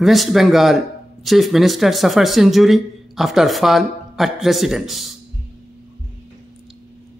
West Bengal Chief Minister suffers injury after fall at residence.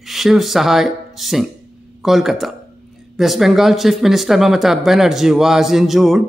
Shiv Sahai Singh, Kolkata. West Bengal Chief Minister Mamata Banerjee was injured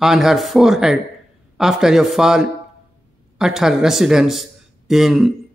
on her forehead after a fall at her residence in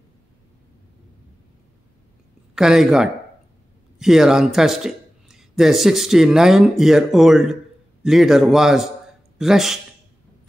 Kalighat here on Thursday. The 69 year old leader was rushed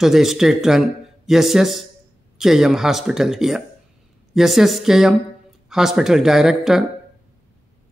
to the state run SSKM hospital here. SSKM hospital director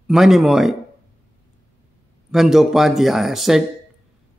Manimoy Bandyopadhyaya said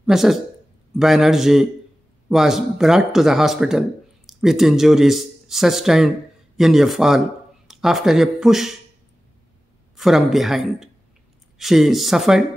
Mrs. Banerjee was brought to the hospital with injuries sustained in a fall after a push from behind. She suffered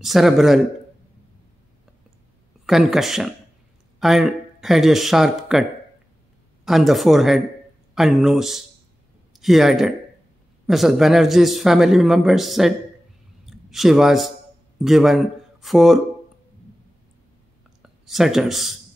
cerebral concussion and had a sharp cut on the forehead and nose. He added, Mrs. Banerjee's family members said she was given four setters.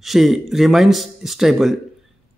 She remains stable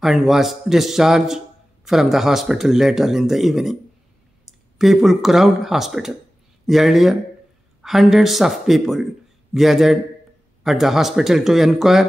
and was discharged from the hospital later in the evening. People crowd hospital. Earlier, hundreds of people gathered at the hospital to inquire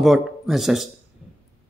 about Mrs.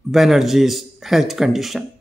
Banerjee's health condition.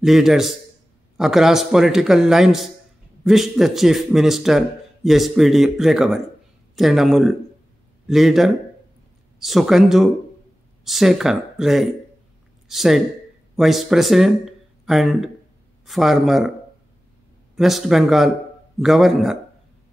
Leaders across political lines wished the Chief Minister a speedy recovery. Trinamool leader Sukhendu Shekhar Ray said Vice President and former West Bengal Governor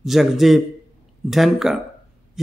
Jagdeep Dhankhar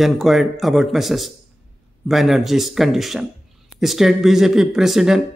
inquired about Mrs. Banerjee's condition. State BJP President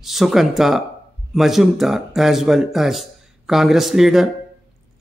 Sukanta Majumdar as well as Congress leader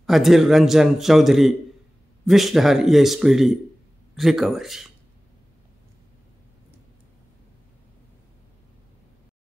Adhir Ranjan Chowdhury wished her a speedy recovery.